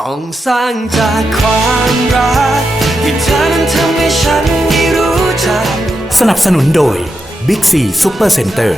ต้องสร้างจากความรักที่เธอนั้นทำให้ฉันได้รู้จัก สนับสนุนโดย Big C Super Center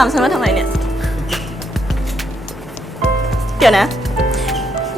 ามฉันมาทำไมเนี่ย เดี๋ยวนะ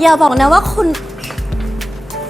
อย่าบอกนะว่าคุณ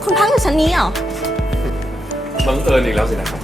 คุณพักอยู่ชั้นนี้เหรอ บังเอิญอีกแล้วสินะครับ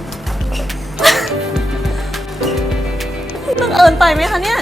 บังเอิญไปไหมคะเนี่ย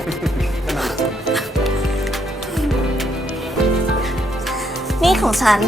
นี่ของฉัน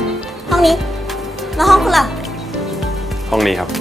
ห้องนี้ แล้วห้องคุณล่ะ ห้องนี้ครับ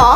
ริงเหรอ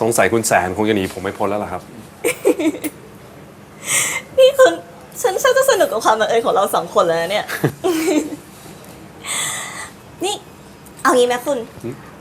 สงสัยคุณแสนคงจะหนีผมไม่พ้นแล้วล่ะครับ นี่คุณฉันชักจะสนุกกับความบังเอิญของเราสองคนแล้วนะเนี่ย นี่ เอางี้ไหมคุณ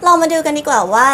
เรามาดูกันดีกว่าว่า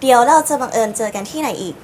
เดี๋ยวเราจะบังเอิญเจอกันที่ไหนอีก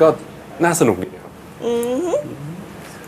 ก็น่าสนุกดีครับ อือหือ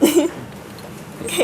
โอ เค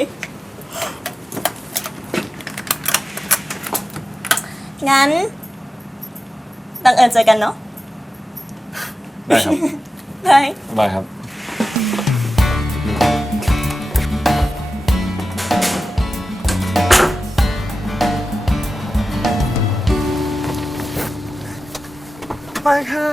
งั้นบังเอิญเจอกันเนาะได้ครับ ได้บายครับ ไปครั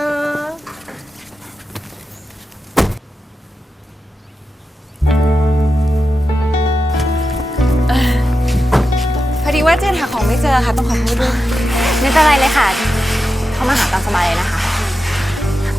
บ เจนหาของไม่เจอค่ะต้องขอโทษด้วยไม่เป็นไรเลยค่ะ เข้ามาหาตามสบายเลยนะคะ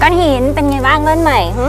ก้อนหินเป็นไงบ้างเล่นใหม่หึ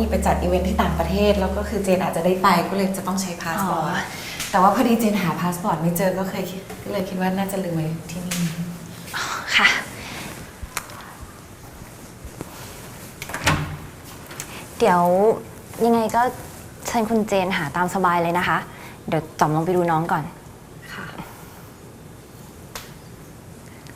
มีไปจัดอีเวนท์ที่ต่างประเทศ แล้วก็คือเจนอาจจะได้ไปก็เลยจะต้องใช้พาสปอร์ต แต่ว่าพอดีเจนหาพาสปอร์ตไม่เจอก็เคยคิดก็เลยคิดว่าน่าจะลืมไว้ที่นี่ ค่ะ เดี๋ยวยังไงก็เชิญคุณเจนหาตามสบายเลยนะคะ เดี๋ยวจอมลงไปดูน้องก่อน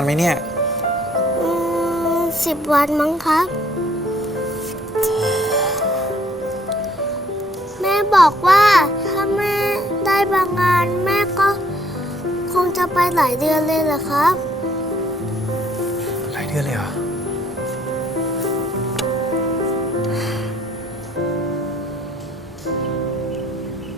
าไปนานไหมเนี่ยอืมสิบวันมั้งครับ แม่บอกว่าถ้าแม่ได้บางงาน แม่ก็คงจะไปหลายเดือนเลยเหรอครับ หลายเดือนเลยเหรอ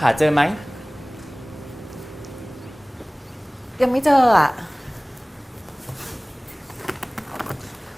หาเจอไหม ยังไม่เจออะ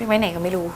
ไปไว้ไหนก็ไม่รู้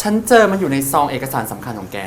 ฉันเจอมันอยู่ในซองเอกสารสำคัญของแก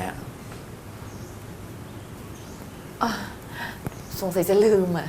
สงสัยจะลืมอะ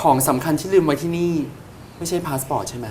ของสำคัญที่ลืมไว้ที่นี่ ไม่ใช่พาสปอร์ตใช่ไหม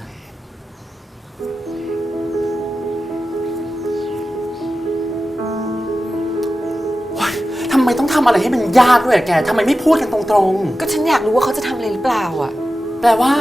ำไมต้องทำอะไรให้มันยากด้วยอะแกทำไมไม่พูดกันตรงก็ฉันอยากรู้ว่าเขาจะทำอะไรหรือเปล่าอะ ๆ แปลว่า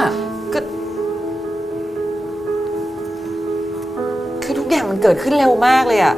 ก็คือทุกอย่างมันเกิดขึ้นเร็วมากเลยอะ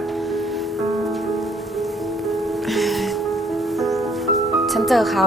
ฉันเจอเขา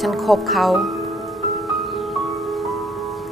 ฉันคบเขา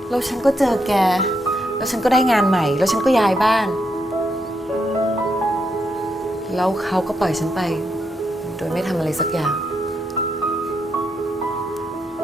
แล้วฉันก็เจอแก แล้วฉันก็ได้งานใหม่ แล้วฉันก็ย้ายบ้าน แล้วเขาก็ปล่อยฉันไป โดยไม่ทำอะไรสักอย่าง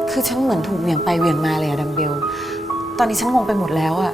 คือฉันเหมือนถูกเหวี่ยงไปเหวี่ยงมาเลยอะดัมเบล ตอนนี้ฉันงงไปหมดแล้วอะ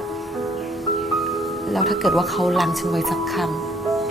แล้วถ้าเกิดว่าเขาลังฉันไว้สักค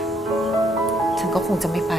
ำฉันก็คงจะไม่ไป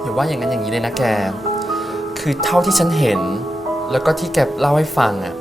อย่าว่าอย่างนั้นอย่างนี้เลยนะแก คือเท่าที่ฉันเห็น แล้วก็ที่แกเล่าให้ฟังอะ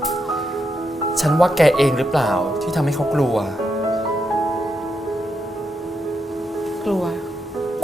ฉันว่าแกเองหรือเปล่าที่ทำให้เขากลัว กลัว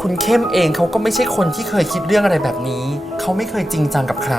คุณเข้มเองเขาก็ไม่ใช่คนที่เคยคิดเรื่องอะไรแบบนี้ เขาไม่เคยจริงจังกับใคร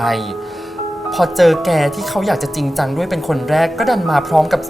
พอเจอแกที่เขาอยากจะจริงจังด้วยเป็นคนแรกก็ดันมาพร้อมกับ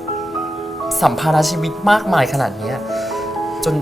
สัมภาระชีวิตมากมายขนาดเนี้ยจน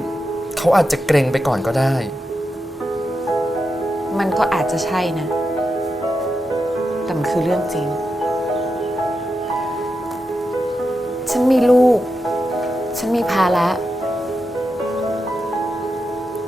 เขาอาจจะเกรงไปก่อนก็ได้ มันก็อาจจะใช่นะ แต่มันคือเรื่องจริง มีลูก ฉันมีภาระ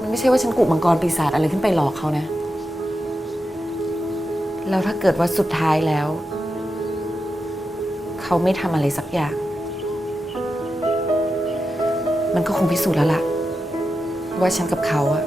มันไม่ใช่ว่าฉันกุมังกรปีศาจอะไรขึ้นไปหลอกเขานะ แล้วถ้าเกิดว่าสุดท้ายแล้ว เขาไม่ทำอะไรสักอย่าง มันก็คงพิสูจน์แล้วล่ะ ว่าฉันกับเขาอะ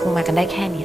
คงมากันได้แค่เนี้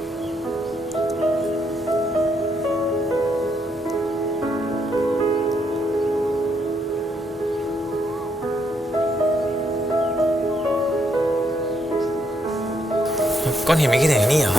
ก้อนหินไม่คิดถึงนี่เหรอ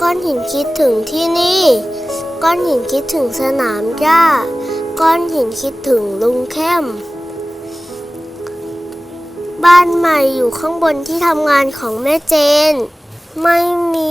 ก้อนหินคิดถึงที่นี่ ก้อนหินคิดถึงสนามหญ้า ก้อนหินคิดถึงลุงเข้ม บ้านใหม่อยู่ข้างบนที่ทำงานของแม่เจน ไม่มี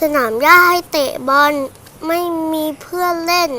สนามหญ้าให้เตะบอล ไม่มีเพื่อนเล่น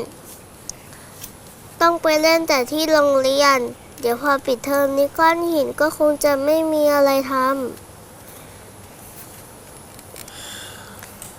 ต้องไปเล่นแต่ที่โรงเรียน เดี๋ยวพอปิดเทอมนี้ก้อนหินก็คงจะไม่มีอะไรทำ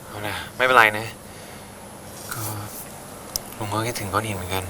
เอา นะ ไม่เป็นไรนะ ก็ลุงก็คิดถึงก้อนหินเหมือนกัน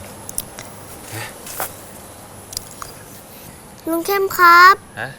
ลุงเข้มครับ ฮะ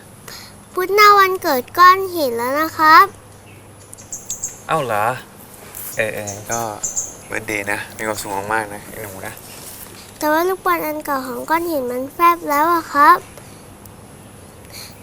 พุธหน้าวันเกิดก้อนหินแล้วนะครับ เอ้าเหรอ เออเออก็เบิร์ดเดย์นะ มีความสุขมากๆนะไอ้หนูนะ แต่ว่าลูกบอลอันเก่าของก้อนหินมันแฟบแล้วอะครับ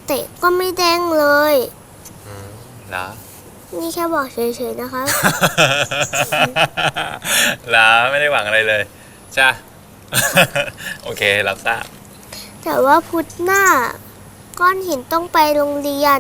เตะก็ไม่เด้งเลยเหรอ นี่แค่บอกเฉยๆนะครับเหรอไม่ได้หวังอะไรเลยจ้า โอเครับทราบแต่ว่าพุธหน้า ก้อนหินต้องไปโรงเรียน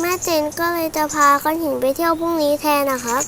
แม่เจนก็เลยจะพาก้อนหินไปเที่ยวพรุ่งนี้แทนนะครับ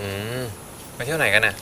อืมไปเที่ยวไหนกันน่ะ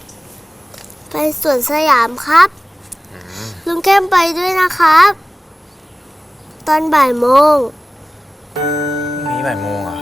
ไปสวนสยามครับลุงเข้มไปด้วยนะครับ ตอนบ่ายโมงพรุ่งนี้บ่ายโมงเหรอ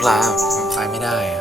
ธุระไปไม่ได้อะ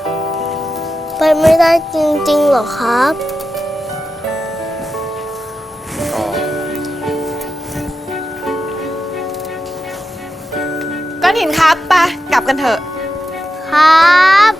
ไปไม่ได้จริงๆหรอครับ ก็ก้อนหินครับไปกลับกันเถอะ ครับ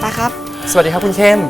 ไปครับ สวัสดีครับคุณเข้ม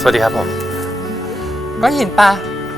สวัสดีครับผม ก้อนหินปะ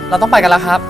เราต้องไปกันแล้วครับ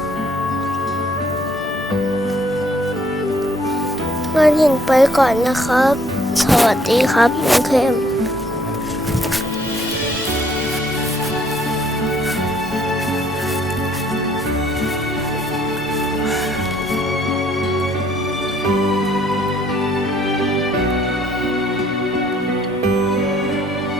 ก้อนหินไปก่อนนะครับ สวัสดีครับลุงเข้ม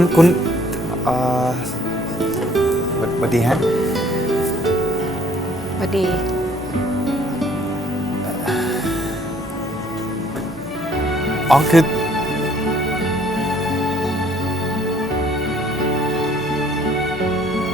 คุณคุณเอ่อสวัสสวัสดีฮะสวัสดี อ๋อคือ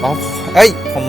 อ๋อ เอ้ย ผม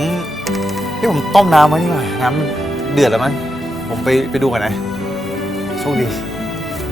ที่ผมต้มน้ำไว้นี่หว่าน้ำมันเดือดแล้วมั้ง ผมไปไปดูกันนะ โชคดี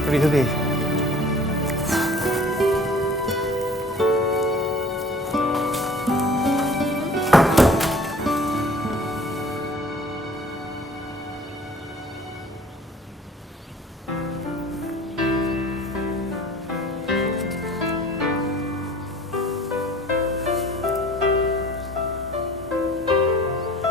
โชคดีโชคดี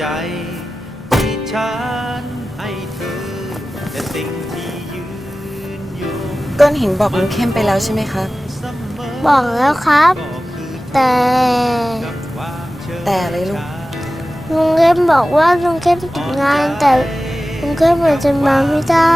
ใจ ที่ฉันให้เธอและสิ่งที่ยืนยงก้อนหินบอกลุงเข้มไปแล้วใช่ไหมคะเสมอบอกแล้วครับก็คือแต่ความเชื่อแต่อะไรลูกลุงเข้มบอกว่าลุงเข้มติดงาน แต่ลุงเข้มอาจจะมาไม่ได้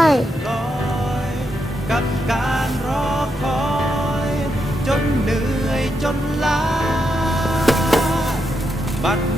กับการรอคอยจนเหนื่อยจนล้าบัด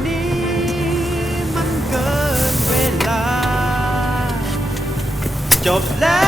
จบแล้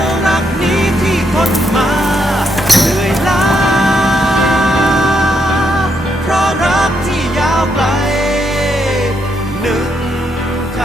วรักนี้ที่ทนมาเหนื่อยล้าเพราะรักที่ยาวไกลหนึ่งค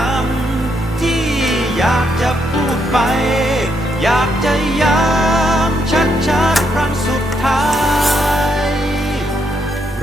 ำที่อยากจะพูดไป อยากจะย้ำชัดๆครั้งสุดท้าย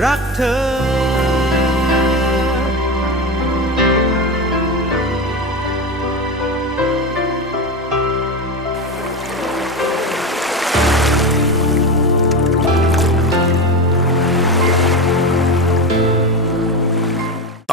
รักเธอ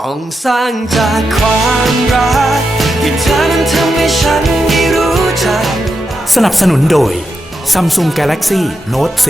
ต้องสร้างจากความรักที่เธอนั้นทำให้ฉันได้รู้จัก สนับสนุนโดย Samsung Galaxy Note 4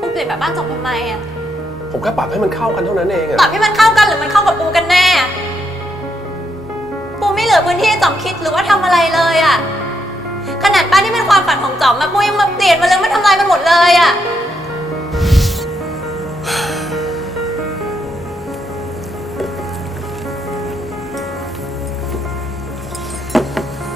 ปูเปลี่ยนแบบบ้านจบทำไมอะ ผมก็ปรับให้มันเข้ากันเท่านั้นเองอะปรับให้มันเข้ากันหรือมันเข้ากับปูกันแน่ ปูไม่เหลือพื้นที่ให้จอมคิดหรือว่าทำอะไรเลยอะขนาดบ้านที่เป็นความฝันของจอมมาปูยังมาเปลี่ยนมาเลยมาทำลายมันหมดเลยอะ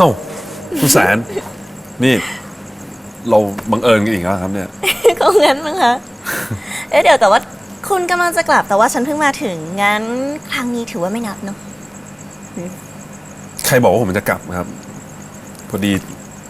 อ้าวคุณแสน นี่ เราบังเอิญกันอีกแล้วครับเนี่ย ก็งั้นมั้งคะ เอ๊ะเดี๋ยวแต่ว่าคุณกำลังจะกลับแต่ว่าฉันเพิ่งมาถึง งั้นครั้งนี้ถือว่าไม่นับเนาะใครบอกว่าผมจะกลับนะครับ พอดี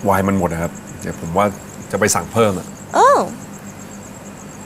ไวายมันหมดนะครับ เดี๋ยวผมว่าจะไปสั่งเพิ่มอะโอ้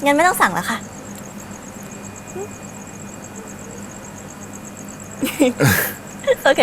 งั้นไม่ต้องสั่งแล้วค่ะ โอเค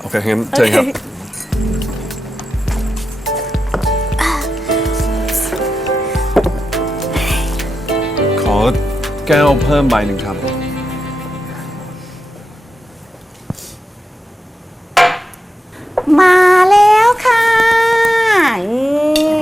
โอเคงั้นเชิญครับ แก้วเพิ่มใบหนึ่งครับ มาแล้วค่ะอื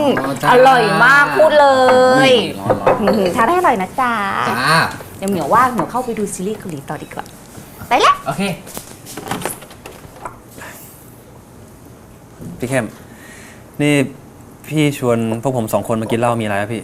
มอร่อยมากพูดเลยอืมทานให้อร่อยนะจ๊ะจ้าเดี๋ยวเหมียวว่าเหมียวเข้าไปดูซีรีส์เกาหลีต่อดีกว่า ไปแล้ว โอเค พี่เข้มนี่พี่ชวนพวกผมสองคนมากินเหล้ามีอะไรอะพี่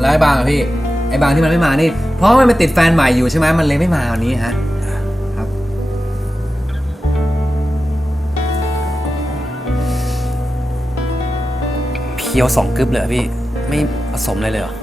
แล้วไอ้บางอะพี่ ไอ้บางที่มันไม่มานี่ เพราะมันไปติดแฟนใหม่อยู่ใช่ไหมมันเลยไม่มาวันนี้ฮะ ครับเพียวสองกึ๊บเลยเหรอพี่ ไม่ผสมอะไรเลยเหรอ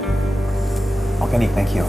ออร์แกนิกนะเคียว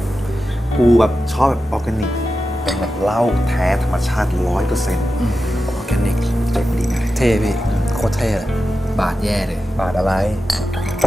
กูแบบชอบแบบออร์แกนิกเป็นแบบเหล้าแท้ธรรมชาติร้อยเปอร์เซ็นต์ออร์แกนิก เจ๋งดีนะเท่พี่ โคตรเท่เลย บาทแย่เลย บาทอะไร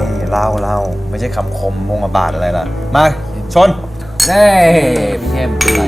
นี่เหล้าเหล้าไม่ใช่คำคมมงมาบาทอะไรล่ะ มา ชนเน่พี่เข้มเป็นไร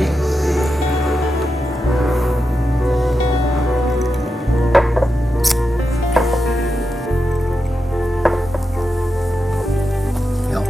เดี๋ยว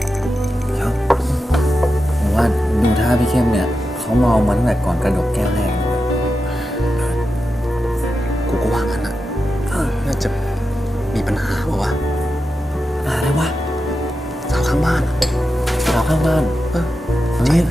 เดี๋ยวผมว่าดูท่าพี่เข้มเนี่ยเขาเมามาตั้งแต่ก่อนกระดกแก้วแรกเลยกูก็ว่างั้นอะน่าจะมีปัญหาเปล่าวะ มาอะไรวะสาวข้างบ้านอะสาวข้างบ้านเออเฮ้ย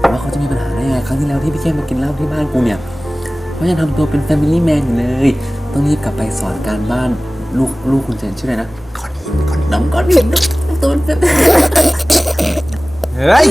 ผมว่าเขาจะมีปัญหาได้ไงครั้งที่แล้วที่พี่เข้มมากินเหล้าที่บ้านกูเนี่ยเขายังทำตัวเป็น Family Man อยู่เลย ต้องรีบกลับไปสอนการบ้านลูกลูกคุณเจนชื่ออะไรนะก้อนหินก้อนหินน้องก้อนหินตัวเป็นเฮ้ย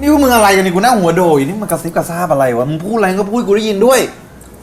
นี่พวกมึงอะไรกันนี่กูนั่งหัวโดยนี่มันกระซิบกระซาบอะไรวะมึงพูดอะไรก็พูดกูได้ยินด้วย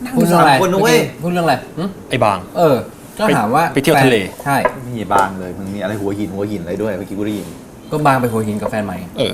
นั่งอพูดยู่เรื่องสาอะมไรคนนะเว้ย พูดเรื่องอะไรหึไอ้บาง เออ ก็ถามว่าไปเที่ยวทะเล ใช่ไม่มีบางเลยมึงมีอะไรหัวหินหัวหินอะไรด้วยเมื่อกี้กูได้ยินก็บางไปหัวหินกับแฟนใหม่ เออ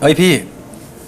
เฮ้ยพี่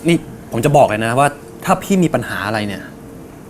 นี่ผมจะบอกเลยนะว่า ถ้าพี่มีปัญหาอะไรเนี่ย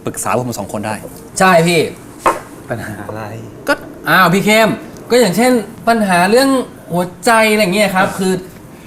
ปรึกษาพวกผมสองคนได้ ใช่พี่ ปัญหาอะไรก็อ้าวพี่เข้มก็อย่างเช่นปัญหาเรื่องหัวใจอะไรเงี้ยครับ คือ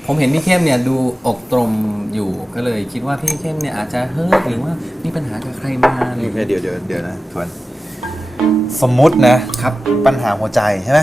ผมเห็นพี่เข้มเนี่ยดูอกตรมอยู่ก็เลยคิดว่าพี่เข้มเนี่ยอาจจะเฮิร์ตหรือว่ามีปัญหากับใครมาอะไรอย่างเงี้ยเดี๋ยวเดี๋ยวเดี๋ยวนะทวน สมมุตินะครับ ปัญหาหัวใจใช่ไหม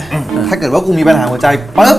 ถ้าเกิดว่ากูมีปัญหาหัวใจปุ๊บ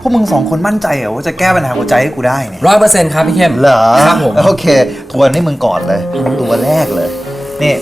พวกมึงสองคนมั่นใจเหรอว่าจะแก้ปัญหาหัวใจให้กูได้เนี่ยร้อยเปอร์เซ็นต์ครับพี่เข้มเหรอครับผมโอเคทวนให้มึงก่อนเลย ตัวแรกเลยนี่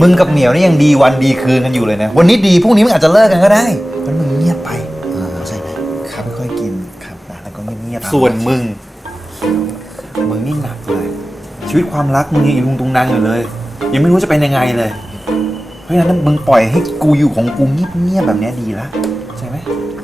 มึงกับเหมียวนี่ยังดีวันดีคืนกันอยู่เลยนะ วันนี้ดีพรุ่งนี้มึงอาจจะเลิกกันก็ได้เพราะมึงเงียบไปเข้าใจไหมครับค่อยๆกินครับนะแล้วก็เงียบๆส่วนมึงมึงนี่หนักเลย ชีวิตความรักมึงยังอีลุงตุงนางอยู่เลย ยังไม่รู้จะเป็นยังไงเลย เพราะฉะนั้นมึงปล่อยให้กูอยู่ของกูเงียบๆแบบเนี้ยดีละใช่ไหม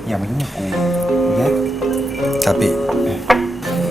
อย่ามายุ่งกับกูแยกครับพี่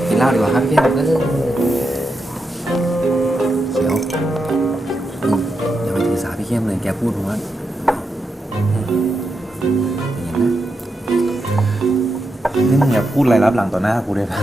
กินเหล้าดีกว่าครับพี่เข้มก็เลยเขียวอืมอย่าไปถือสาพี่เข้มเลยแกพูดผมว่าอืมอย่างนั้นนะนี่มึงอย่าพูดอะไรรับหลังต่อหน้ากูได้ปะ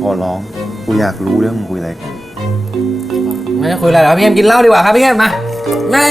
ขอร้อง กูอยากรู้เรื่องมึงคุยอะไรกัน ไม่ได้คุยอะไรแล้วพี่เข้มกินเหล้าดีกว่าครับพี่เข้มมา ม่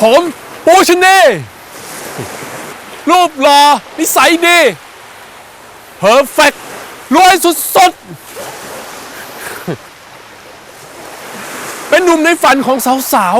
ผมปูชนีรูปหล่อนิสัยดีเพอร์เฟกรวยสุดๆ เป็นหนุ่ มในฝันของสาว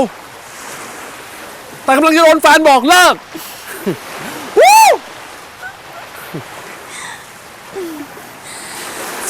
ๆ แต่กำลังจะโดนแฟนบอกเลิกวู้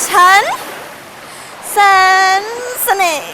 ฉันแสนเสน่ห์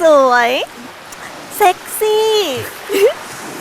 สวย เซ็กซี่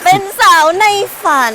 เป็นสาวในฝัน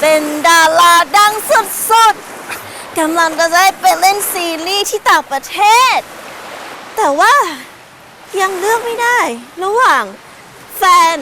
เป็นดาราดังสุดๆกำลังจะได้ไปเล่นซีรีส์ที่ต่างประเทศ แต่ว่า ยังเลือกไม่ได้ ระหว่าง แฟน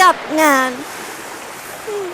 กับงานอืม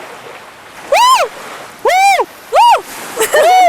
วู้วู้วู้วู้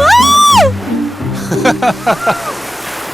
ว้าว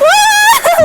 ว้าว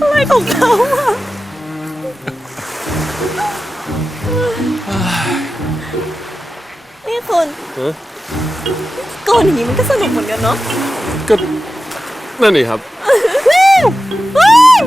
อะไรของเขาอะนี่คุณโกนอย่างนี้มันก็สนุกเหมือนกันเนาะ ก็นั่นนี่ครับว้าวว้าว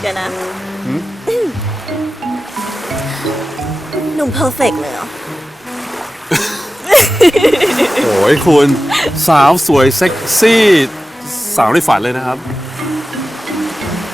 เดี๋ยวนะหนุ่มเพอร์เฟกเลยเหรอ โอ้ยคุณสาวสวยเซ็กซี่ สาวในฝันเลยนะครับ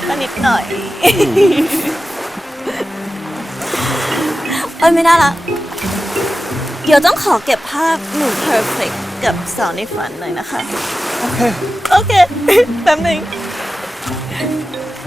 ก็นิดหน่อยเอ้ยไม่ได้ละ เดี๋ยวต้องขอเก็บภาพหนุ่มเพอร์เฟกกับสาวในฝันหน่อยนะคะ โอเคโอเคแป๊บหนึง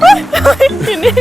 เฮ้ยเฮ้ยอยู่นี่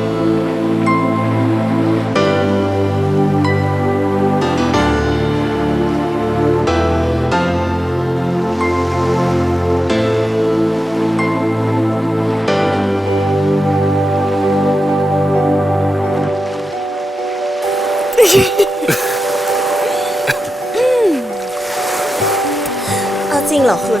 ริงเหรอคุณ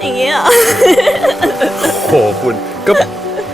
อย่างเงี้ยเหรอโหคุณก็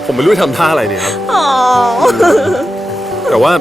ผมไม่รู้จะทำท่าอะไรเนี่ยครับ อ๋อ แต่ว่า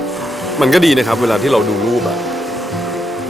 มันก็ดีนะครับ เวลาที่เราดูรูปอะ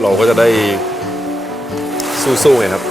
เราก็จะได้สู้ๆไงครับ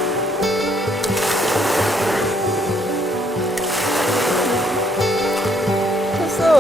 สู้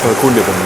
เออคุณเดี๋ยวผม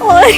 โอ๊ย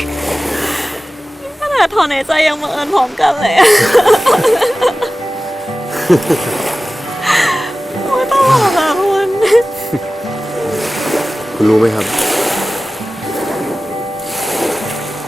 ขนาดถอนหายใจยังมาเอิญพร้อมกันเลยอะโอ้ยตลกอะคุณคุณรู้ไหมครับ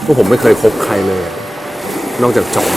ว่าผมไม่เคยคบใครเลยอะนอกจากจอม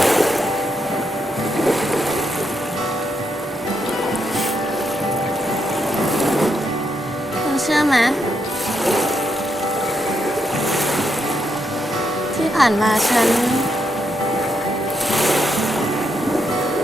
ผ่านมาฉัน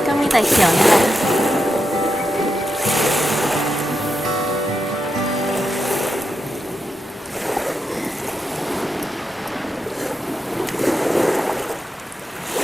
ก็มีแต่เขียวนี่แหละ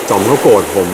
จอมเขาโกรธผม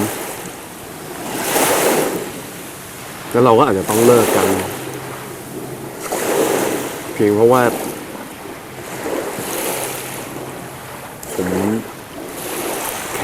แล้วเราก็อาจจะต้องเลิกกัน เพียงเพราะว่า ผม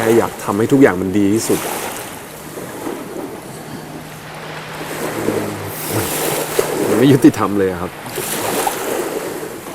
แค่อยากทำให้ทุกอย่างมันดีที่สุด มันไม่ยุติธรรมเลยอะครับ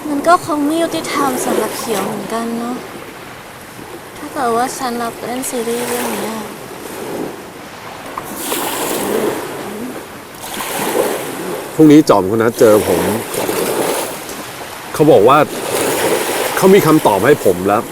มันก็คงไม่ยุติธรรมสำหรับเขียวเหมือนกันเนาะ ถ้าเกิดว่าฉันรับเล่นซีรีส์เรื่องเนี้ยพรุ่งนี้จอมคนนั้นเจอผม เขาบอกว่า เขามีคำตอบให้ผมแล้ว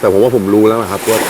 แต่ผมว่าผมรู้แล้วนะครับว่า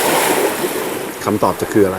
คำตอบจะคืออะไร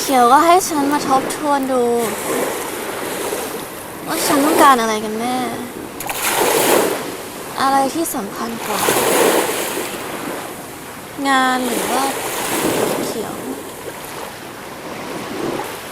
เขียวก็ให้ฉันมาทบทวนดู ว่าฉันต้องการอะไรกันแน่ อะไรที่สำคัญกว่า งานหรือว่าเขียว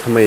ทำไม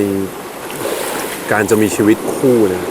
การจะมีชีวิตคู่เนี่ย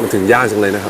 มันถึงยากจังเลยนะครับ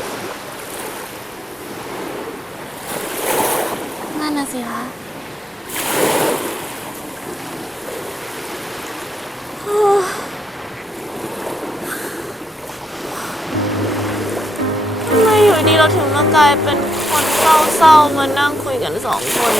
สองคน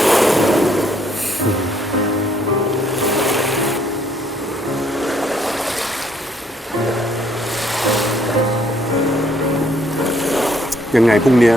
ยังไงพรุ่งเนี้ย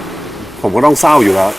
ผมก็ต้องเศร้าอยู่แล้ว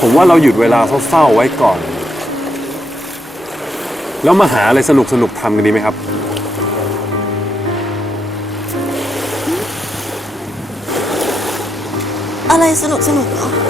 ผมว่าเราหยุดเวลาเศร้าๆไว้ก่อน แล้วมาหาอะไรสนุกสนุกๆทำกันดีไหมครับ อะไรสนุกสนุกๆเหรอ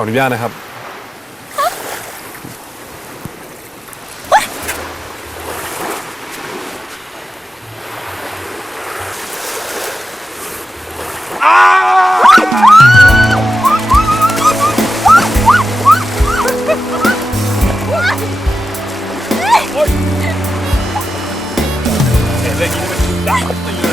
ขออนุญาตนะครับ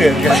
เหนื่อยเหมือนกัน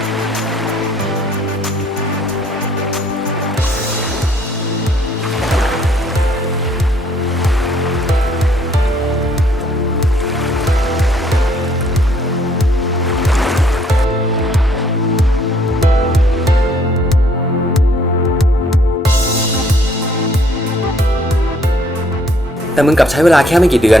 แต่มึงกลับใช้เวลาแค่ไม่กี่เดือน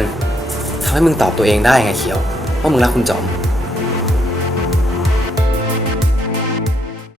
ทำให้มึงตอบตัวเองได้ไงเขียว ว่ามึงรักคุณจอม